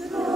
Little